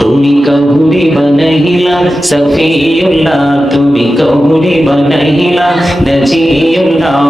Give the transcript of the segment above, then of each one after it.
তুমি কহুরি বনহিলা সফিউল্লাহ, তুমি কহুরি বনহিলা নজিউল্লাহ,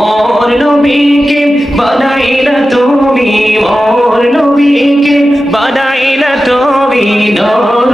ওর নবীকে বানাইলা তুমি, ওর নবীকে বানাইলা তুমি, নূর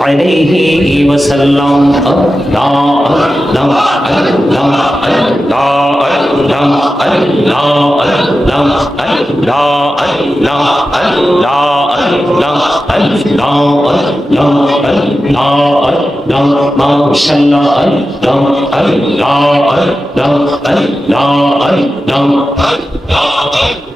আলাইহি ওয়াসাল্লাম আল্লাহ আল্লাহ আল্লাহ আল্লাহ আল্লাহ আল্লাহ আল্লাহ আল্লাহ আল্লাহ আল্লাহ আল্লাহ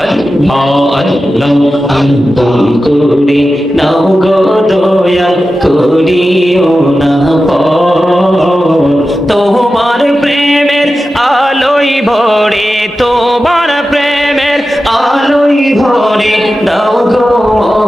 আল্লাহ আল্লাহ গো দয়া করিও না তোমার প্রেমের আলোই ভরে তোমার প্রেমের আলোই ভরে নাও গো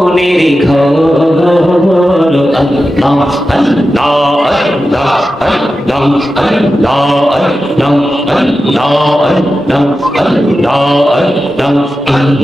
মনের ঘর আল্লাহ আল্লাহ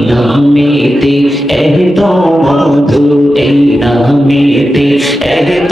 নামেতে এত মধু এই নামেতে এত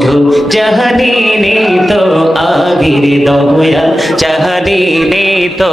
তো তো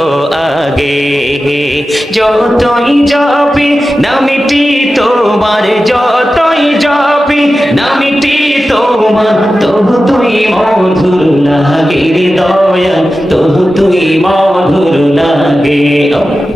যতই যাবে নামিটি তোমার যতই যাবে নামিটি তোমার তুই মধুর লাগে রে দয়া তো তুই মধুর লাগে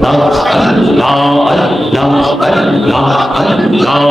আল্লাহ আল্লাহ আল্লাহ আল্লাহ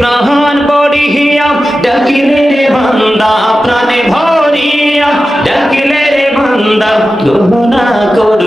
প্রাণ বড়িয়া ডাকিলে রে বান্দা প্রাণে ভরিয়া ডাকিলে রে বান্দা গুণা কর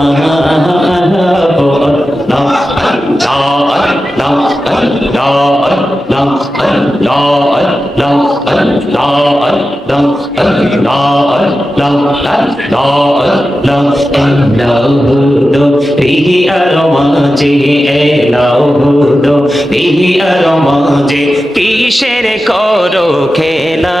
রে বান্দা প্রাণে ভরিয়া ডাকিলে রে বান্দা গুনা করব কিসের করো খেলা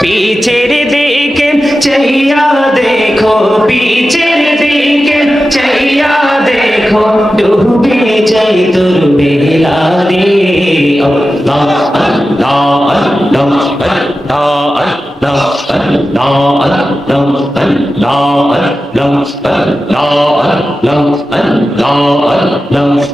পিছের দিকে চাইয়া দেখো পিছের দিকে চাইয়া দেখো, ডুবে যাই তোর বেলা রে।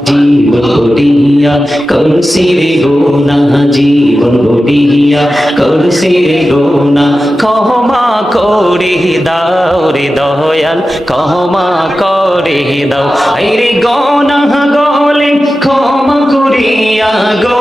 জীবন গড়িয়া করছি রে গোনা জীবন গড়িয়া করছি রে গোনা ক্ষমা করে দাও রে দয়াল ক্ষমা করে দাও এই রে গোনা গলে ক্ষমা করিয়া গোনা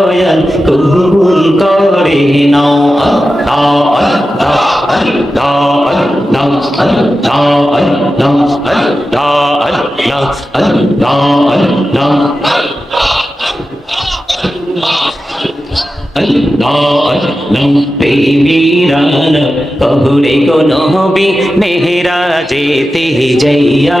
কবরে কোনবি মেহরা যেতে যাইয়া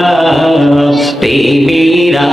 প্রেমীরা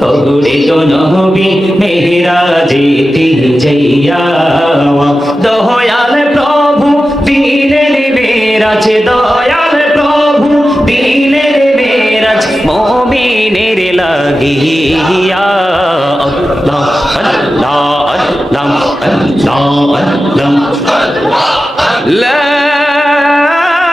কবরে কোনবি মেহরা যেতে যাইয়া মমিনের লাগিয়া আল্লাহ আল্লাহ আল্লাহ আল্লাহ আল্লাহ লা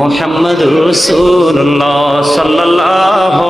মুহাম্মাদুর রাসূলুল্লাহ সাল্লাল্লাহু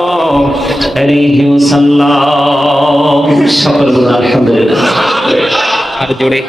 আলাইহি ওয়াসাল্লাম সকল আলহামদুলিল্লাহ আর জোরে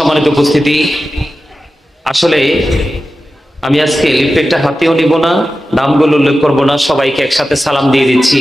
সম্মানিত উপস্থিতি, আসলে আমি আজকে লিফলেটটা হাতেও নিব না, নামগুলো উল্লেখ করব না, সবাইকে একসাথে সালাম দিয়ে দিচ্ছি।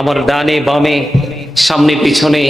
আমার ডানে বামে, সামনে পিছনে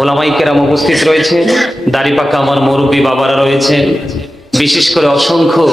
ওলামাই কেরাম উপস্থিত রয়েছে, দাড়ি পাকা আমার মুরব্বী বাবারা রয়েছেন বিশেষ করে অসংখ্য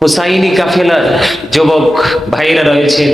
হুসাইনি কাফেলার যুবক ভাইয়েরা রয়েছেন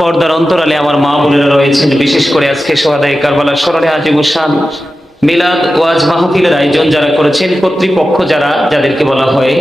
পর্দার অন্তরালে আমার মা বোনেরা রয়েছেন। বিশেষ করে আজকে সোহাদায় কারবালার স্মরণে আজিমুসান মিলাদ ওয়াজ মাহফিলের আয়োজন যারা করেছেন, কর্তৃপক্ষ যারা, যাদেরকে বলা হয়,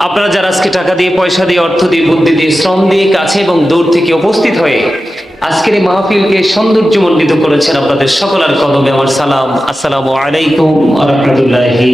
আপনারা যারা আজকে টাকা দিয়ে, পয়সা দিয়ে, অর্থ দিয়ে, বুদ্ধি দিয়ে, শ্রম দিয়ে কাছে এবং দূর থেকে উপস্থিত হয়ে আজকের এই মাহফিলকে সৌন্দর্যমণ্ডিত করেছেন আপনাদের সকলের কদমে আমার সালাম আসসালামু আলাইকুম রাহমাতুল্লাহি।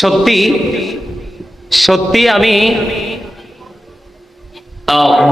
সত্যি সত্যি আমি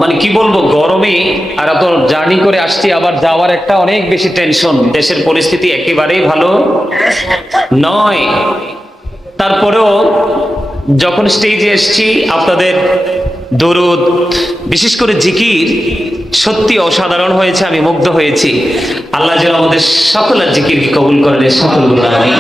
মানে কি বলব, গরমে আর এত জার্নি করে আসছি, আবার যাওয়ার একটা অনেক বেশি টেনশন দেশের পরিস্থিতি একেবারেই ভালো নয়। তারপরেও যখন স্টেজে এসছি, আপনাদের দরুদ, বিশেষ করে জিকির, সত্যি অসাধারণ হয়েছে, আমি মুগ্ধ হয়েছি। আল্লাহ যেন আমাদের সকলের জিকিরকে কবুল করেন, সকল বলুন আমি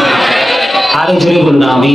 আরও জোরে বলুন আমি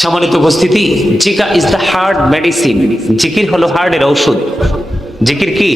সম্মানিত উপস্থিতি, জিকা ইজ দ্য হার্ড মেডিসিন জিকির হলো হার্টের ঔষধ। জিকির কি?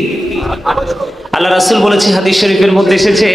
আল্লাহ রাসূল বলেছে, হাদিস শরীফের মধ্যে এসেছে,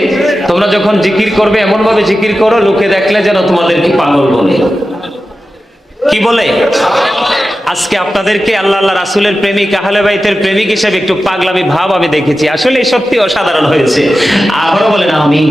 তোমরা যখন জিকির করবে এমন ভাবে জিকির করো, লোকে দেখলে যেন তোমাদেরকে পাগল বলে। কি বলে? আজকে আপনাদেরকে আল্লাহ আল্লাহ রাসূলের প্রেমিক, আহলে বাইতের প্রেমিক হিসেবে একটু পাগলামি ভাব আমি দেখেছি। আসলে সত্যি অসাধারণ হয়েছে। আবারও বলেন আমি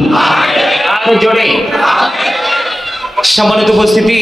আরও জোরে। সম্মানিত উপস্থিতি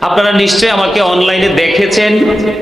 আপনারা নিশ্চয়ই আমাকে অনলাইনে দেখেছেন,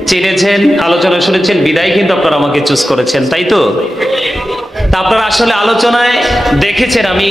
চিনেছেন, আলোচনা শুনেছেন, বিদায় কিন্তু আপনারা আমাকে চুজ করেছেন, তাই তো? আপনারা আসলে আলোচনায় দেখেছেন আমি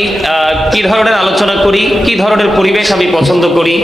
কি ধরনের আলোচনা করি, কি ধরনের পরিবেশ আমি পছন্দ করি,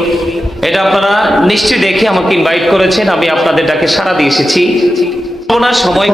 এটা আপনারা নিশ্চয়ই দেখে আমাকে ইনভাইট করেছেন, আমি আপনাদের ডাকে সাড়া দিয়ে এসেছি। সময়।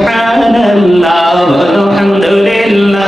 আলহামদুলিল্লাহ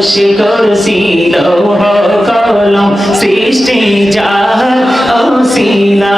আরশ কুরসি লৌহ কলম সৃষ্টি জাহান ওসিলা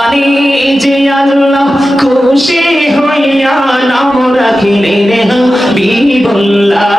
আনি যে আল্লাহ খুশি হইয়া নাম রাখিলেন, হাবিবুল্লাহ,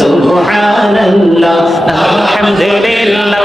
সুবহানাল্লাহ, আলহামদুলিল্লাহ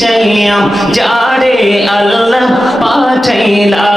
সাইয়াম যারে আল্লাহ পাঠাইলা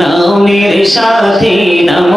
নামের সাথে নাম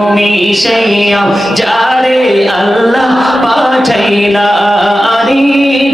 সাইয়াম যারে আল্লাহ পাঠাইলা। আরে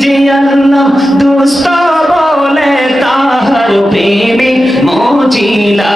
যে আল্লাহ দুস্ত বলে তাহার প্রেমে মজিলা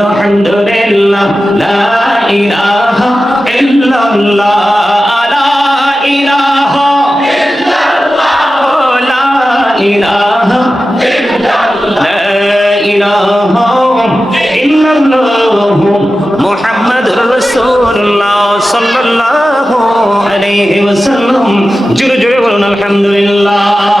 জোরে জোরে বলুন আলহামদুলিল্লাহ।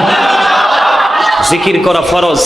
জিকির করা ফরজ।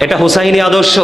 এটা হুসাইনি আদর্শ।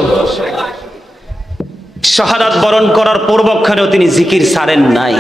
শাহাদাত বরণ করার পূর্বক্ষণেও তিনি জিকির সারেন নাই।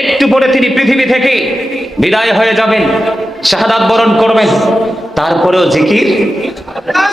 একটু পরে তিনি পৃথিবী থেকে বিদায় হয়ে যাবেন, শাহাদাত বরণ করবেন, তারপরেও জিকির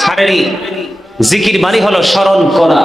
ছাড়েনি। জিকির মানে হলো স্মরণ করা।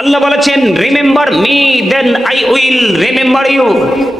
আল্লাহ বলেছেন, remember me, then I will remember you,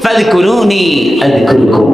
ফাযকুরুনি আযকুরকুম।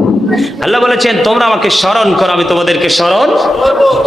আল্লাহ বলেছেন, তোমরা আমাকে স্মরণ করো, আমি তোমাদেরকে স্মরণ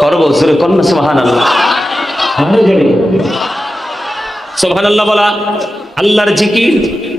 করব। জোরে সুবহানাল্লাহ। সুবহানাল্লাহ বলা, আল্লাহর জিকির,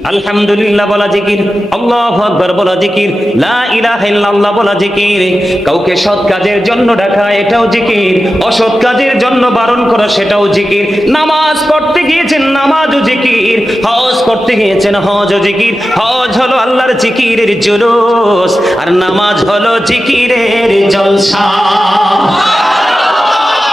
আলহামদুলিল্লাহ বলা জিকির, আল্লাহু আকবার বলা জিকির, লা ইলাহা ইল্লাল্লাহ বলা জিকির। কাউকে সৎ কাজের জন্য ডাকা, এটাও জিকির। অসৎ কাজের জন্য বারণ করা, সেটাও জিকির। নামাজ পড়তে গিয়েছেন, নামাজও জিকির। হজ করতে গিয়েছেন, হজও জিকির। হজ হলো আল্লাহর জিকিরের জুলুস, আর নামাজ হলো জিকিরের জলসা।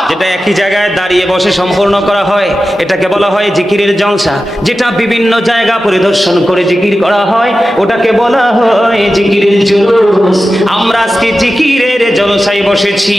যেটা একই জায়গায় দাঁড়িয়ে বসে সম্পূর্ণ করা হয়, এটাকে বলা হয় জিকিরের জলসা। যেটা বিভিন্ন জায়গা পরিদর্শন করে জিকির করা হয়, ওটাকে বলা হয় জিকিরের জুলুস। আমরা আজকে জিকিরের জলসায় বসেছি।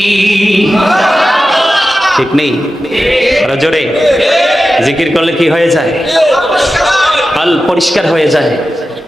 ঠিক নেই? জোরে। জিকির করলে কি হয়ে যায়? আল পরিষ্কার হয়ে যায়।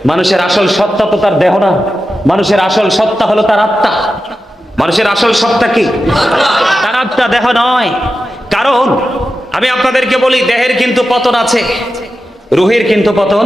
মানুষের আসল সত্তা তো তার দেহ না। মানুষের আসল সত্তা হলো তার আত্মা। মানুষের আসল সত্তা কি? তার আত্মা দেহ নয়। কারণ, আমি আপনাদেরকে বলি, দেহের কিন্তু পতন আছে, রুহের কিন্তু পতন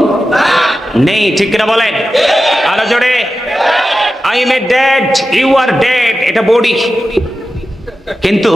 নেই, ঠিক কিনা বলেন? আরও জোরে। I am a dead you are dead এটা বডি কিন্তু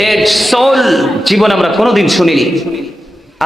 ডেড সোল জীবন আমরা কোনোদিন শুনিনি।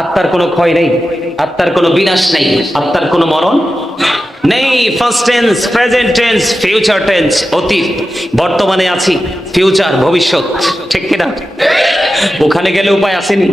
আত্মার কোনো ক্ষয় নেই, আত্মার কোনো বিনাশ নেই, আত্মার কোনো মরণ নেই first tense present tense future tense অতীত। বর্তমানে আছি ফিউচার ভবিষ্যৎ। ঠিক কিনা? ওখানে গেলে উপায় আসেনি।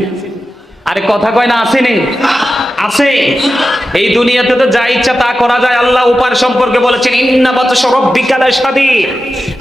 আরে কথা কয় না আসেনি? আছে। এই দুনিয়াতে তো যা ইচ্ছা তা করা যায়। আল্লাহ উপার সম্পর্কে বলেছেন, ইন্না বাতশ রাব্বিকা লাশাদীদ।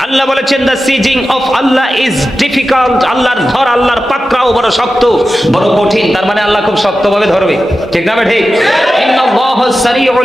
আল্লাহ বলেছেন the seizing of Allah is difficult আল্লাহর ধর, আল্লাহর পাকড়াও বড় শক্ত, বড় কঠিন। তার মানে আল্লাহ খুব শক্তভাবে ধরবে। ঠিক না ঠিক?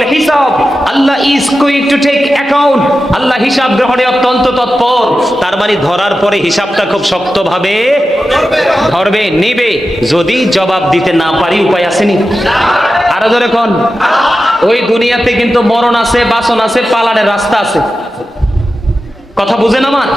হিসাব। Allah is quick to take account Allah হিসাব গ্রহণে অত্যন্ত তৎপর। তার মানে ধরার পরে হিসাবটা খুব শক্তভাবে ধরবে, নেবে। যদি জবাব দিতে না পারি, উপায় আসেনি। আরও ধরে কোন? ওই দুনিয়াতে কিন্তু মরণ আছে বাসন আছে, পালানের রাস্তা আছে। কথা বুঝেন আমার?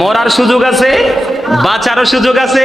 মরার সুযোগ আছে, বাঁচারও সুযোগ আছে,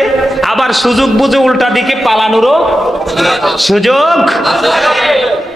আবার সুযোগ বুঝে উল্টা দিকে পালানোরও সুযোগ।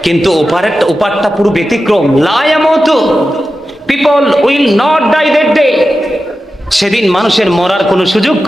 কিন্তু ওপারের ওপারটা পুরো ব্যতিক্রম। লায়ামত people will not die that day সেদিন মানুষের মরার কোনো সুযোগ?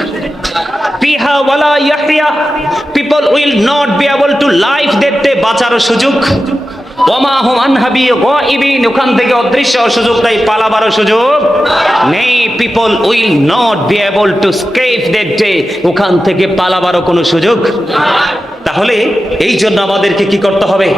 People will not be able to life day বাঁচারও সুযোগ। ওখান থেকে অদৃশ্য নাই পালাবারও সুযোগ নেই। People will not be to escape ওখান থেকে পালাবারও কোনো সুযোগ। তাহলে এই জন্য আমাদেরকে কি করতে হবে?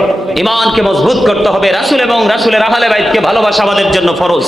ইমানকে মজবুত করতে হবে। রাসুল এবং রাসূলের আহলে বাইতকে ভালোবাসা আমাদের জন্য ফরজ।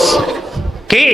কি?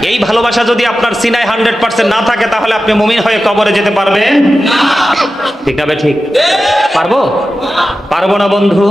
এই ভালোবাসা যদি আপনার সিনায় হান্ড্রেড পার্সেন্ট না থাকে তাহলে আপনি মুমিন হয়ে কবরে যেতে পারবেন। ঠিক না ঠিক। পারব? পারব না বন্ধু।